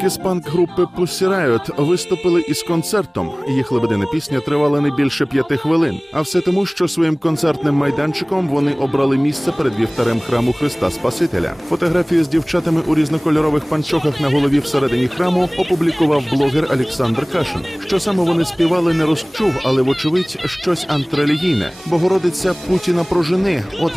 Вокалістки з панк-групи Pussy Riot виступили із концертом. Їх лебедина пісня тривала не більше п'яти хвилин. А все тому, що своїм концертним майданчиком вони обрали місце перед вівтарем храму Христа Спасителя. Фотографію з дівчатами у різнокольорових панчохах на голові всередині храму опублікував блогер Олександр Кашин. Що саме вони співали, не розчув, але вочевидь щось антрелігійне. Богородиця Путіна прожени. От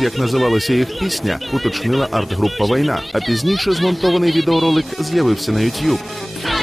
як називалася їх пісня, уточнила арт-група Війна. А пізніше змонтований відеоролик з'явився на YouTube. Brasil.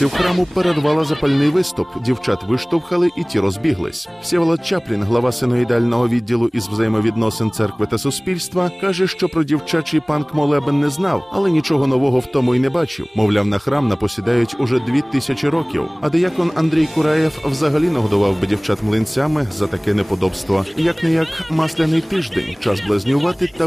Уявив храму перервала запальний виступ. Дівчат виштовхали і ті розбіглись. Всеволод Чаплін, глава синоїдального відділу із взаємовідносин церкви та суспільства, каже, що про дівчачий панк молебен не знав, але нічого нового в тому й не бачив. Мовляв, на храм напосідають уже дві тисячі років. А деякон Андрій Кураєв взагалі нагодував би дівчат млинцями за таке неподобство. Як не як масляний тиждень, час блазнювати та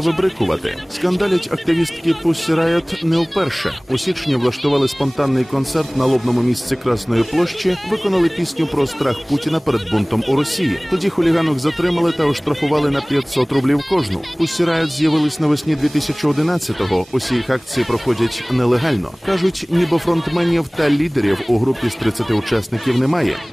вибрикувати. Скандалять активістки Pussy Riot не вперше. У січні влаштували спонтанний концерт на лобному місці Красної площі, виконали пісню про страх Путіна перед бунтом у Росії. Тоді хуліганок затримали та оштрафували на 500 рублів кожну. Pussy Riot з'явились навесні 2011-го. Усі їх акції проходять нелегально. кажуть, ніби фронтменів та лідерів у групі з 30 учасників немає.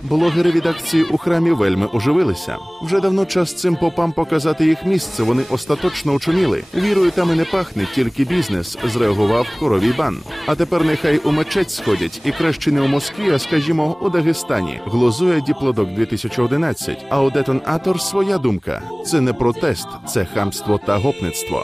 Блогери від акції у храмі вельми оживилися. Вже давно час цим попам показати їх місце. Вони остаточно очуміли. Вірою там і не пахне, тільки бізнес. Зреагував коровій бан. А тепер нехай у мечеть сходять і краще не у Москві, а скажімо, у Дагестані. Глузує діплодок 2011. А у детонатор своя думка. Це не протест, це хамство та гопництво.